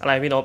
อะไรพี่นพ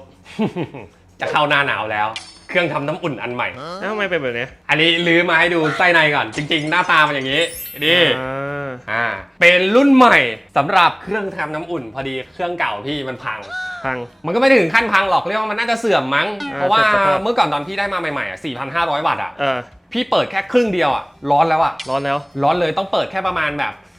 จะเข้าหน้าหนาวแล้ว เครื่องทำน้ำอุ่นอันใหม่ แล้วทำไมเป็นแบบนี้อันนี้ลื้อมาให้ดูไส้ในก่อนจริง ๆ หน้าตามันอย่างนี้นี่อ่าอ่าเป็นรุ่นใหม่สำหรับเครื่องทำน้ำอุ่น พอดีเครื่องเก่าพี่มันพัง พัง มันก็ไม่ได้ถึงขั้นพังหรอกเรียกว่ามันน่าจะเสื่อมมั้งอ่าเพราะว่าเสื่อมสภาพ เมื่อก่อนตอนพี่ได้มาใหม่ๆอะ4,500 วัตต์อะเออ พี่เปิดแค่ครึ่งเดียวอะร้อนแล้วอะ ร้อนแล้ว ร้อนเลยต้องเปิดแค่ประมาณแบบอืม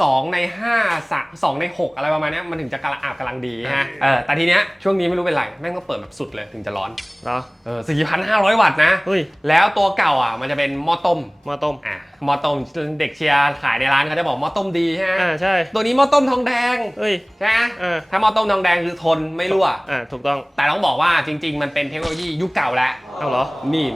สองในห้าสะสองในหกอะไรประมาณเนี้ยมันถึงจะกำลังอาบกำลังดีฮะเออแต่ทีเนี้ยช่วงนี้ไม่รู้เป็นไร แม่งต้องเปิดแบบสุดเลยถึงจะร้อนเหรอเออ4,500วัตต์นะเฮ้ยแล้วตัวเก่าอะมันจะเป็นหม้อต้มหมาต้มอะหม้อต้มเด็กเชียร์ขายในร้านเขาจะบอกหม้อต้มดีใช่ไหมอ่าใช่ ตัวนี้หม้อต้มทองแดงเฮ้ยใช่ไหมเออถ้าหม้อต้มทองแดงคือทนไม่รั่วอ่าถูกต้องแต่ต้องบอกว่าจริง ๆ มันเป็นเทคโนโลยียุคเก่าแล้วเอาเหรอนี่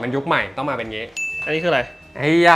มันยุคใหม่ต้องมาเป็นงี้ อันนี้คืออะไรเฮีย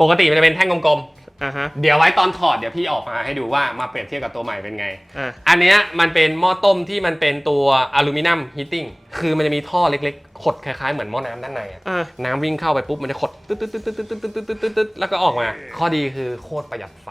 ปกติมันจะเป็นแท่งกลม อ่าฮะๆเดี๋ยวไว้ตอนถอดเดี๋ยวพี่ออกมาให้ดูว่ามาเปรียบเทียบกับตัวใหม่เป็นไง อ่า อันเนี้ยมันเป็นหม้อต้มที่มันเป็นตัวอลูมิเนียมฮีตติ้ง คือมันจะมีท่อเล็กๆ ขดคล้ายๆ เหมือนหม้อน้ำด้านในอะอ่า น้ำวิ่งเข้าไปปุ๊บมันจะขดตึ๊ดตึ๊ดตึ๊ดตึ๊ดตึ๊ดตึ๊ดตึ๊ดตึ๊ดตึ๊ดตึ๊ดแล้วก็ออกมา ข้อดีคือโคตรประหยัดไฟ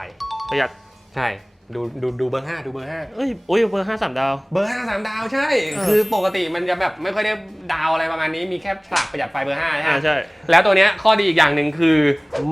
ประหยัด ใช่ ดูดูดูเบอร์ห้าดูเบอร์ห้าเอ้ยโอ้ยเบอร์ห้าสามดาว เบอร์ห้าสามดาวใช่เออคือปกติมันจะแบบไม่ค่อยได้ดาวอะไรประมาณนี้มีแค่ฉลากประหยัดไฟเบอร์ห้าใช่อ่าไหมใช่ แล้วตัวเนี้ยข้อดีอีกอย่างหนึ่งคือ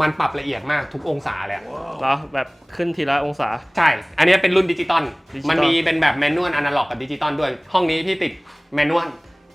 มันปรับละเอียดมากทุกองศาเลยอะเหรอแบบขึ้นทีละองศา ใช่ อันเนี้ยเป็นรุ่นดิจิตอลดิจิตอลมันมีเป็นแบบแมนนวลอนาล็อกกับดิจิตอลด้วย ห้องนี้พี่ติดแมนนวล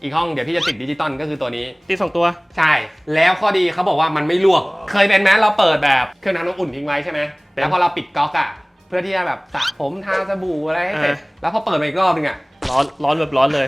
อีกห้องเดี๋ยวพี่จะติดดิจิตอลก็คือตัวนี้ที่สองตัว ใช่ แล้วข้อดีเขาบอกว่ามันไม่ลวก เคยเป็นไหมเราเปิดแบบเครื่องทำน้ำอุ่นทิ้งไว้ใช่ไหมเป็นแล้วพอเราปิดก๊อกอะ เพื่อที่จะแบบสระผมทาสบู่อะไรให้เสร็จเออแล้วพอเปิดมาอีกรอบนึงอะร้อนร้อนแบบร้อนเลย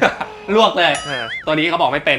ลวกเลย อ่า ตัวนี้เขาบอกไม่เป็น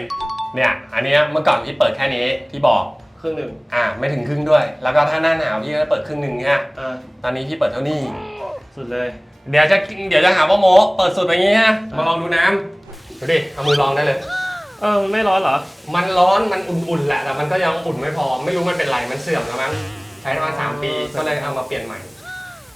เนี่ย อันเนี้ยเมื่อก่อนพี่เปิดแค่นี้ที่บอกครึ่งหนึ่งอ่าไม่ถึงครึ่งด้วย แล้วก็ถ้าหน้าหนาวพี่ก็เปิดครึ่งหนึ่งเนี่ยอ่าตอนนี้พี่เปิดเท่านี้ สุดเลย เดี๋ยวจะเดี๋ยวจะหาว่าโมเปิดสุดอย่างงี้ฮะมาลองดูน้ำดูดิเอามือลองได้เลย เออมันไม่ร้อนเหรอ มันร้อนมันอุ่นๆแหละแต่มันก็ยังอุ่นไม่พอ ไม่รู้มันเป็นไรมันเสื่อมแล้วมั้งใช้มาสามปีก็เลยเอามาเปลี่ยนใหม่เ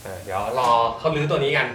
ออเดี๋ยวรอเขาลื้อตัวนี้กัน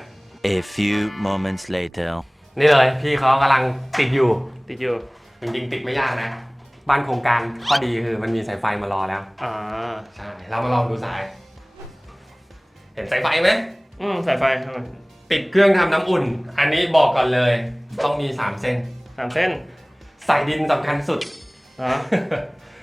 A few moments later. นี่เลย พี่เขากำลังติดอยู่ ติดอยู่จริงๆติดไม่ยากนะ บ้านโครงการข้อดีคือมันมีสายไฟมารอแล้ว อ่าใช่เรามาลองดูสาย เห็นสายไฟไหม อืมสายไฟทำไมติดเครื่องทำน้ำอุ่น อันนี้บอกก่อนเลย ต้องมี 3 เส้น สามเส้นสายดินสำคัญสุดอ๋อ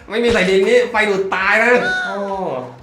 ไม่มีสายดินนี่ไฟดูดตายนะโอ้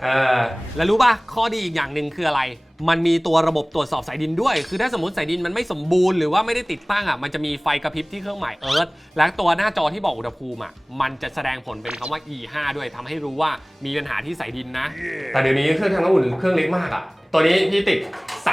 เออแล้วรู้ป่ะ ข้อดีอีกอย่างหนึ่งคืออะไร มันมีตัวระบบตรวจสอบสายดินด้วย คือถ้าสมมติสายดินมันไม่สมบูรณ์หรือว่าไม่ได้ติดตั้งอะ มันจะมีไฟกระพริบที่เครื่องหมายเอิร์ธและตัวหน้าจอที่บอกอุณหภูมิอะ มันจะแสดงผลเป็นคำว่า E5 ด้วยทำให้รู้ว่ามีปัญหาที่สายดินนะ แต่เดี๋ยวนี้เครื่องทำน้ำอุ่นเครื่องเล็กมากอะ ตัวนี้พี่ติด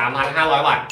3,500 วัตต์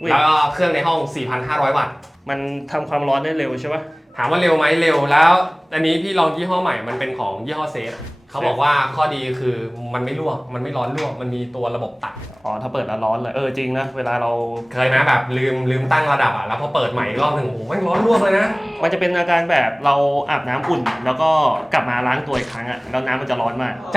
อุ๊ยแล้วก็เครื่องในห้อง 4,500 วัตต์ มันทำความร้อนได้เร็วใช่ปะ ถามว่าเร็วไหมเร็วแล้ว อันนี้พี่ลองยี่ห้อใหม่มันเป็นของยี่ห้อเซฟเขาบอกว่าข้อดีคือมันไม่ลวกมันไม่ร้อนลวกมันมีตัวระบบตัด อ๋อถ้าเปิดแล้วร้อนเลยเออจริงนะเวลาเราเคยไหมแบบลืมลืมตั้งระดับอะแล้วพอเปิดใหม่อีกรอบหนึ่งโอ้โหแม่งร้อนลวกเลยนะ มันจะเป็นอาการแบบเราอาบน้ำอุ่น แล้วก็กลับมาล้างตัวอีกครั้งอะแล้วน้ำมันจะร้อนมาก ใ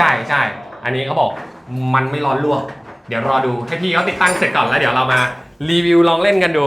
ช่ใช่ อันนี้เขาบอกมันไม่ร้อนลวก เดี๋ยวรอดูให้พี่เขาติดตั้งเสร็จก่อนแล้วเดี๋ยวเรามารีวิวลองเล่นกันดู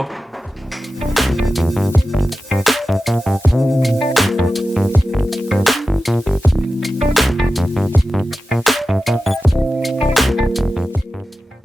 น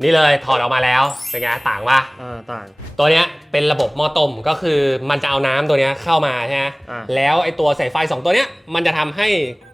ี่เลยถอดออกมาแล้วเป็นไงต่างปะอ่าต่าง ตัวเนี้ยเป็นระบบหม้อต้มก็คือมันจะเอาน้ำตัวเนี้ยเข้ามาใช่ไหมอ่า แล้วไอตัวสายไฟสองตัวเนี้ยมันจะทำให้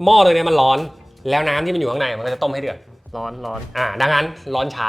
หม้อตัวเนี้ยมันร้อน แล้วน้ำที่มันอยู่ข้างในมันก็จะต้มให้เดือดร้อนร้อนอ่าดังนั้นร้อนช้า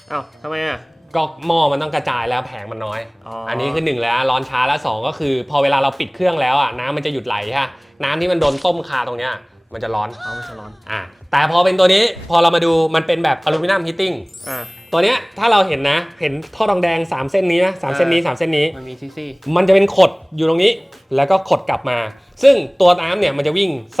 อ้าวทำไมอะ ก็หม้อมันต้องกระจายแล้วแผงมันน้อยอ๋ออัอันนี้คือหนึ่งแล้วร้อนช้าแล้วสองก็คือ พอเวลาเราปิดเครื่องแล้วอะน้ำมันจะหยุดไหลฮะน้ำที่มันโดนต้มคาตรงเนี้ยมันจะร้อนเอามันจะร้อนอ่าแต่พอเป็นตัวนี้พอเรามาดูมันเป็นแบบอลูมิเนียมฮีตติ้งอ่าตัวเนี้ยถ้าเราเห็นนะ เห็นท่อทองแดง 3 เส้นนี้นะสามเออเส้นนี้สามเส้นนี้ มันมีซี่ซี่มันจะเป็นขดอยู่ตรงนี้ แล้วก็ขดกลับมา ซึ่งตัวน้ำเนี่ยมันจะวิ่งส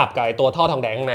ลับกับไอ้ตัวท่อทองแดงข้างใน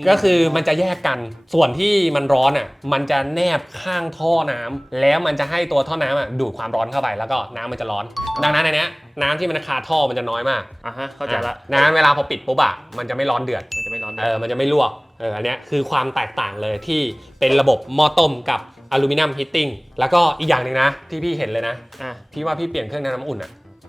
อ๋อวิ่งก็คือมันจะแยกกัน ส่วนที่มันร้อนอะ มันจะแนบข้างท่อน้ำแล้วมันจะให้ตัวท่อน้ำอะดูดความร้อนเข้าไปแล้วก็น้ำมันจะร้อน ดังนั้นในเนี้ยน้ำที่มันคาท่อมันจะน้อยมากอะฮะเข้าใจละดังนั้นเวลาพอปิดปุ๊บอะมันจะไม่ร้อนเดือด มันจะไม่ร้อนเออมันจะไม่ลวก เออ อันเนี้ยคือความแตกต่างเลยที่เป็นระบบหม้อต้มกับอลูมิเนียมฮีตติ้ง แล้วก็อีกอย่างหนึ่งนะ ที่พี่เห็นเลยนะ อะพี่ว่าพี่เปลี่ยนเครื่องทำน้ำอุ่นอะ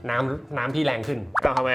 น้ำน้ำพี่แรงขึ้นก็ทำไม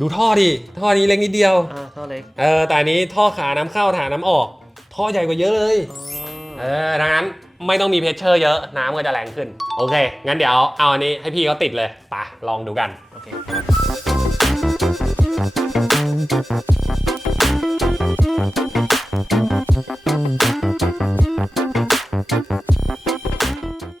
ดูท่อดิท่อนี้เล็กนิดเดียว อ่าท่อเล็กเออแต่อันนี้ท่อขาน้ำเข้าถ่ายน้ำออก ท่อใหญ่กว่าเยอะเลยอ๋อเออดังนั้นไม่ต้องมีเพชเชอร์เยอะน้ำก็จะแรงขึ้น โอเค งั้นเดี๋ยวเอาอันนี้ให้พี่เขาติดเลยไปลองดูกัน โอเค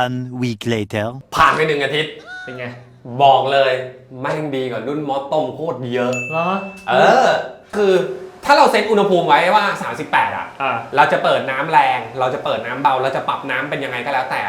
One week later. ผ่านไปหนึ่งอาทิตย์ เป็นไงบอกเลยแม่งดีกว่ารุ่นมอสต้มโคตรเยอะ เหรอเออ คือถ้าเราเซตอุณหภูมิไว้ว่า 38 อะ อ่าเราจะเปิดน้ำแรง เราจะเปิดน้ำเบา เราจะปรับน้ำเป็นยังไงก็แล้วแต่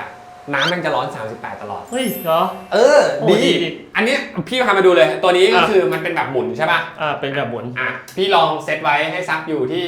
น้ำแม่งจะร้อน 38 ตลอด เฮ้ยเหรอ เออ โอ้ดี ดีดีอันเนี้ยพี่พามาดูเลย ตัวนี้ก็อะ คือมันเป็นแบบหมุนใช่ป่ะ อ่าเป็นแบบหมุนอะ พี่ลองเซตไว้ให้ซักอยู่ที่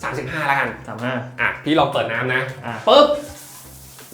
35แล้วกัน สามห้าอะ พี่ลองเปิดน้ำนะ อะปุ๊บ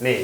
นี่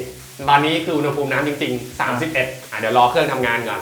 ตอนนี้คืออุณหภูมิน้ำจริงๆ 31อะเดี๋ยวรอเครื่องทำงานก่อน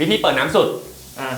วิธีเปิดน้ำสุด อ่า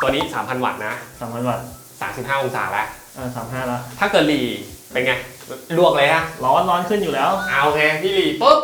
ตัวนี้ 3,000 วัตต์นะ สามพันวัตต์35 องศาแล้ว อ่าสามห้าแล้วถ้าเกิดหลีเป็นไง ลวกเลยฮะร้อนร้อนขึ้นอยู่แล้ว เอาโอเคพี่หลีปุ๊บ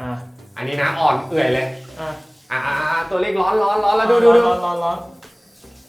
อ่าอันนี้นะอ่อนเอื่อยเลย อ่าอ่าตัวเลขร้อนร้อนร้อนแล้วดูดูดูร้อนร้อนร้อน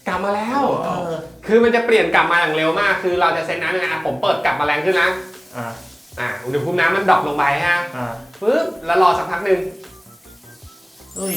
กลับมาแล้ว เออคือมันจะเปลี่ยนกลับมาอย่างเร็วมาก คือเราจะเซ็นน้ำยังไงอะผมเปิดกลับมาแรงขึ้นนะ อ่า อ่าอุณหภูมิน้ำมันดรอปลงไปฮะอ่าปึ๊บแล้วรอสักพักหนึ่งเฮ้ย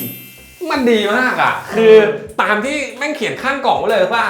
มันดีมากอะ คือตามที่แม่งเขียนข้างกล่องไว้เลยว่า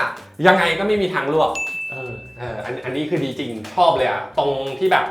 ยังไงก็ไม่มีทางลวกเออ เอออันอันนี้คือดีจริงชอบเลยอะ ตรงที่แบบ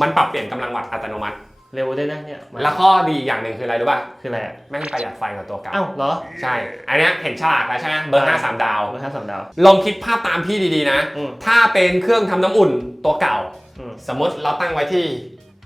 มันปรับเปลี่ยนกำลังวัตต์อัตโนมัติ เร็วด้วยนะเนี่ยมันแล้วข้อดีอย่างหนึ่งคืออะไรรู้ป่ะ คืออะไรอะแม่งประหยัดไฟกว่าตัวเก่าเอ้าเหรอใช่ อันเนี้ยเห็นฉลากแล้วใช่ไหมเบอร์อ่า5 3ดาวเบอร์ห้าสามดาว ลองคิดภาพตามพี่ดีๆนะ อืม ถ้าเป็นเครื่องทำน้ำอุ่นตัวเก่า อืม สมมติเราตั้งไว้ที่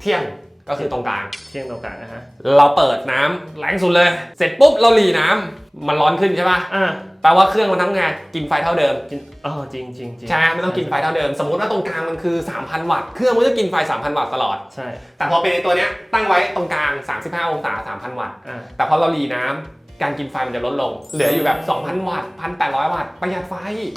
เที่ยงก็คือตรงกลาง เที่ยงตรงกลางนะฮะ เราเปิดน้ำแรงสุดเลย เสร็จปุ๊บเราหลีน้ำมันร้อนขึ้นใช่ป่ะอ่าแปลว่าเครื่องมันทำงานกินไฟเท่าเดิมกินอ๋อจริงจริงจริงใช่ไหมไม่ต้องกินไฟเท่าเดิม สมมติว่าตรงกลางมันคือ 3,000 วัตต์เครื่องมันจะกินไฟ 3,000 วัตต์ตลอด ใช่แต่พอเป็นในตัวเนี้ยตั้งไว้ตรงกลาง 35 องศา 3,000 วัตต์ อ่าแต่พอเราหลีน้ำการกินไฟมันจะลดลง เหลืออยู่แบบ 2,000 วัตต์ 1,800 วัตต์ประหยัดไฟ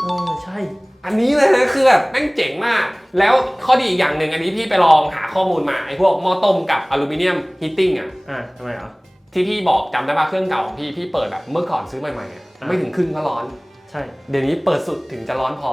เออใช่ อันนี้เลยนะคือแบบแม่งเจ๋งมาก แล้วข้อดีอีกอย่างหนึ่งอันนี้พี่ไปลองหาข้อมูลมาไอ้พวกหม้อต้มกับอลูมิเนียมฮีตติ้งอะอ่าทำไมเหรอ ที่พี่บอกจำได้ป่ะเครื่องเก่าของพี่พี่เปิดแบบเมื่อก่อนซื้อใหม่ๆอะอ่าไม่ถึงครึ่งก็ร้อน ใช่ เดี๋ยวนี้เปิดสุดถึงจะร้อนพอ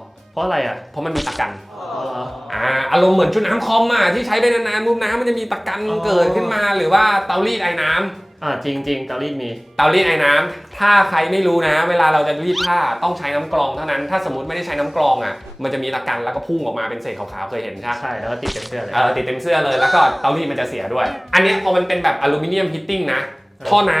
เพราะอะไรอะเพราะมันมีตะกันอ๋อเหรอ อ่าอารมณ์เหมือนชุดน้ำคอมอะที่ใช้ไปนานๆมุมน้ำมันจะมีตะกันอ๋อ เกิดขึ้นมาหรือว่าเตารีดไอ้น้ำ อ่าจริงจริงเตารีดมีเตารีดไอ้น้ำถ้าใครไม่รู้นะ เวลาเราจะรีดผ้าต้องใช้น้ำกรองเท่านั้น ถ้าสมมติไม่ได้ใช้น้ำกรองอะ มันจะมีตะกันแล้วก็พุ่งออกมาเป็นเศษขาวๆเคยเห็นใช่ไหมใช่แล้วก็ติดเต็มเสื้อเลยเออติดเต็มเสื้อเลยแล้วก็เตารีดมันจะเสียด้วย อันเนี้ยพอมันเป็นแบบอลูมิเนียมฮิตติ้งนะเออท่อน้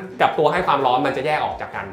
ำกับตัวให้ความร้อนมันจะแยกออกจากกัน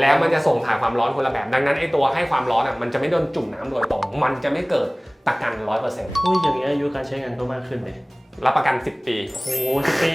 แล้วมันจะส่งถ่ายความร้อนคนละแบบ ดังนั้นไอ้ตัวให้ความร้อนอะมันจะไม่โดนจุ่มน้ำโดยตรงมันจะไม่เกิดตะกันร้อยเปอร์เซ็นต์อุ้ยอย่างเงี้ยอายุการใช้งานก็มากขึ้นเลยรับประกัน 10 ปี โอ้โหสิบปี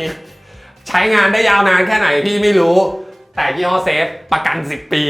ใช้งานได้ยาวนานแค่ไหนพี่ไม่รู้ แต่ยี่ห้อเซฟประกัน 10 ปี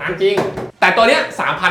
นานจริง แต่ตัวเนี้ย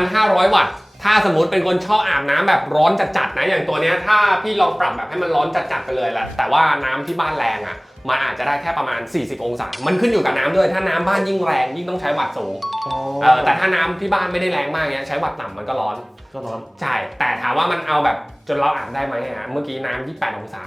3,500 วัตต์ ถ้าสมมติเป็นคนชอบอาบน้ำแบบร้อนจัดๆนะ อย่างตัวเนี้ยถ้าพี่ลองปรับแบบให้มันร้อนจัดๆไปเลยแหละแต่ว่าน้ำที่บ้านแรงอะมันอาจจะได้แค่ประมาณ 40 องศา มันขึ้นอยู่กับน้ำด้วย ถ้าน้ำบ้านยิ่งแรงยิ่งต้องใช้วัตต์สูงอ๋อเออแต่ถ้าน้ำที่บ้านไม่ได้แรงมากเนี้ยใช้วัตต์ต่ำมันก็ร้อน ก็ร้อน ใช่ แต่ถามว่ามันเอาแบบจนเราอาบได้ไหมอะเมื่อกี้น้ำ28 องศา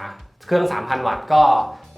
เครื่อง 3,000 วัตต์ก็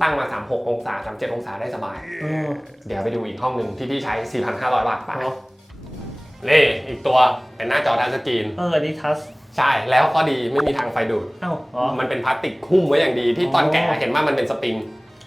ตั้งมา 36 องศา 37 องศาได้สบาย เออเดี๋ยวไปดูอีกห้องหนึ่งที่พี่ใช้ 4,500วัตต์ไปอ๋อเล่อีกตัวเป็นหน้าจอทัชสกรีน เอออันนี้ทัสใช่ แล้วข้อดีไม่มีทางไฟดูด เอ้าอ๋อ มันเป็นพลาสติกหุ้มไว้อย่างดีที่ตอนแกะอ๋อเห็นว่ามันเป็นสปริง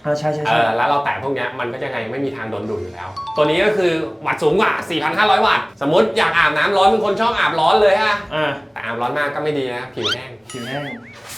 อ่าใช่ใช่เอใช่อแล้วเราแตะพวกเนี้ยมันก็ยังไงไม่มีทางโดนดูดอยู่แล้ว ตัวนี้ก็คือวัตต์สูงกว่า 4,500 วัตต์ สมมติอยากอาบน้ำร้อนเป็นคนชอบอาบร้อนเลยฮะ อ่าแต่อาบร้อนมากก็ไม่ดีนะ ผิวแห้ง ผิวแห้ง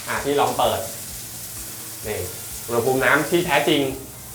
อะพี่ลองเปิด นี่ อุณหภูมิน้ำที่แท้จริง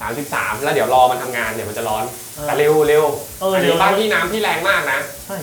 33 แล้วเดี๋ยวรอมันทำงานเดี๋ยวมันจะร้อนเออแต่เร็วเร็วเอออันเดี๋ยนี้วบ้านพี่น้ำที่แรงมากนะใช่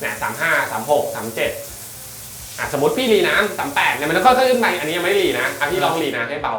เนี่ยสามห้าสามหกสามเจ็ดอะสมมติพี่รีน้ำสามแปดเนี่ยมันค่อยๆขึ้นไปอันนี้ยังไม่รีนะอะพี่ลองรีน้ำให้เบา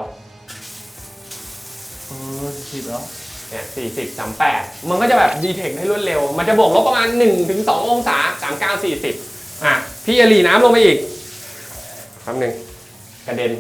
เออสิบแล้วเนี่ยสี่สิบสามแปดมันก็จะแบบดีเทคได้รวดเร็ว มันจะบวกลบประมาณ1ถึง2องศาสามเก้าสี่สิบอะพี่จะรีน้ำลงไปอีกแป๊บหนึงกระเด็น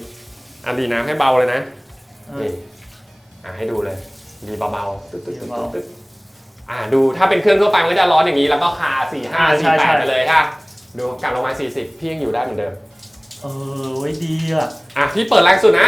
อะรีน้ำให้เบาเลยนะเออ นี่อะให้ดูเลยรีเบาๆตึ๊ดตึ๊ดตึ๊ดเบาตึ๊ดอะดูถ้าเป็นเครื่องทั่วไปมันก็จะร้อนอย่างนี้แล้วก็คาสี่ห้าอ่าใช่สี่แปใช่ดไปเลยค่ะดูกลับลงมาสี่สิบพี่ยังอยู่ได้เหมือนเดิม เออไว้ยดีอะอะพี่เปิดแรงสุดนะ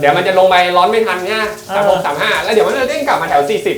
เดี๋ยวมันจะลงไปร้อนไม่ทันเนี่ยเอสามหกอสามห้าแล้วเดี๋ยวมันจะเด้งกลับมาแถวสี่สิบ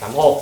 สามหก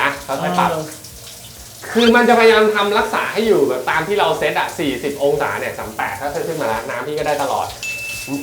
นะค่อยๆปรับเออคือมันจะพยายามทำรักษาให้อยู่แบบตามที่เราเซตอะ40 องศาเนี่ย38ถ้าขึ้นมาแล้วน้ำพี่ก็ได้ตลอด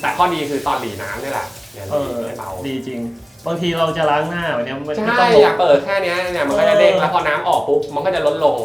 แต่ข้อดีคือตอนหลีน้ำนี่แหละเนี่ยเอหลีอให้เบาดีจริง บางทีเราจะล้างหน้าแบบเนี้ยมันไม่ใช่ต้องอยากเปิดแค่เนี้ยเนี่ยมันก็จะเด้งเออ แล้วพอน้ำออกปุ๊บมันก็จะลดลง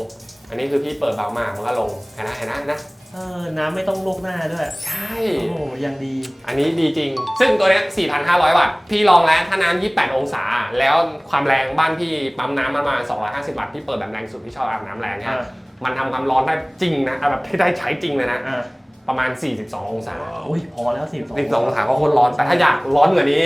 อันนี้คือพี่เปิดเบามากมันก็ลงเห็นนะเห็นนะเห็นนะเออน้ำไม่ต้องลวกหน้าด้วย ใช่ โอ้โหยังดี อันนี้ดีจริง ซึ่งตัวเนี้ย4,500 วัตต์ พี่ลองแล้ว ถ้าน้ำ28 องศา แล้วความแรงบ้านพี่ปั๊มน้ำประมาณ250 วัตต์ พี่เปิดแบบแรงสุด พี่ชอบอาบน้ำแรงเนี่ยอ่ามันทำความร้อนได้จริงนะเอาแบบที่ได้ใช้จริงเลยนะ อ่า ประมาณ 42 องศาอุ้ยพอแล้วสิบสอง42องศาก็โคนร้อน แต่ถ้าอยากร้อนกว่านี้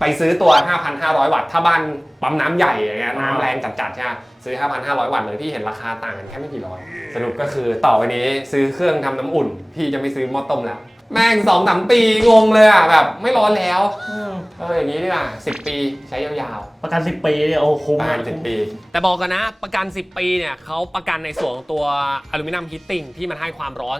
ไปซื้อตัว 5,500 วัตต์ ถ้าบ้านปั๊มน้ำใหญ่อย่างเงี้ยน้ำแรงจัดๆใช่ไหมซื้อ 5,500 วัตต์เลยพี่เห็นราคาต่างกันแค่ไม่กี่ร้อย สรุปก็คือต่อไปนี้ซื้อเครื่องทำน้ำอุ่น พี่จะไม่ซื้อหม้อต้มแล้ว แม่งสองสามปีงงเลยอะแบบไม่ร้อนแล้วอืมเอออย่างนี้ดีกว่าสิปีใช้ยาวประกันสิบปีเนี่ยโอ้คุ้มๆประมาณอะสิปี แต่บอกกันนะประกัน 10 ปีเนี่ยเขาประกันในส่วนของตัวอลูมิเนียมฮีตติ้งที่มันให้ความร้อน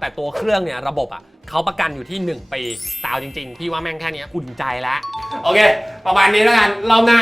แต่ตัวเครื่องเนี่ยระบบอะเขาประกันอยู่ที่ 1 ปีแต่เอาจริงๆ พี่ว่าแม่งแค่เนี้ยอุ่นใจแล้วโอเค ประมาณนี้แล้วกันรอบหน้า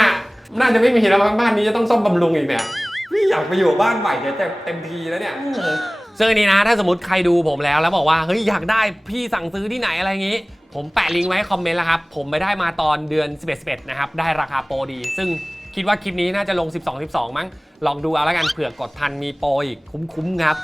น่าจะไม่มีแล้วมั้งบ้านนี้จะต้องซ่อมบำรุงอีกเนี่ยพี่อยากไปอยู่บ้านใหม่เนี่ยเต็มทีแล้วเนี่ยเออ ซึ่งอันนี้นะ ถ้าสมมติใครดูผมแล้วแล้วบอกว่าเฮ้ยอยากได้พี่สั่งซื้อที่ไหนอะไรอย่างงี้ ผมแปะลิงก์ไว้ให้คอมเมนต์แล้วครับ ผมไปได้มาตอนเดือน 11 11 นะครับ ได้ราคาโปรดี ซึ่งคิดว่าคลิปนี้น่าจะลง 12 12 มั้ง ลองดูเอาแล้วกันเผื่อกดทันมีโปรอีกคุ้มๆครับ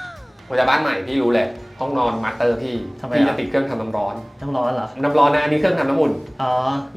ผมจะบ้านใหม่พี่รู้เลยห้องนอนมาสเตอร์พี่ทำไมพี่อะจะติดเครื่องทำน้ำร้อนต้องร้อนเหรอ น้ำร้อนนะอันนี้เครื่องทำน้ำอุ่น อ๋อ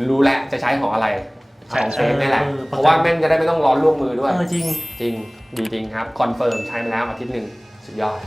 รู้แล้วจะใช้ของอะไรของเซฟนี่แหละเออ เพราะว่าแม่งจะได้ไม่ต้องร้อนลวกมือด้วย เออจริง จริงดีจริงครับ คอนเฟิร์มใช้มาแล้วอาทิตย์หนึ่งสุดยอด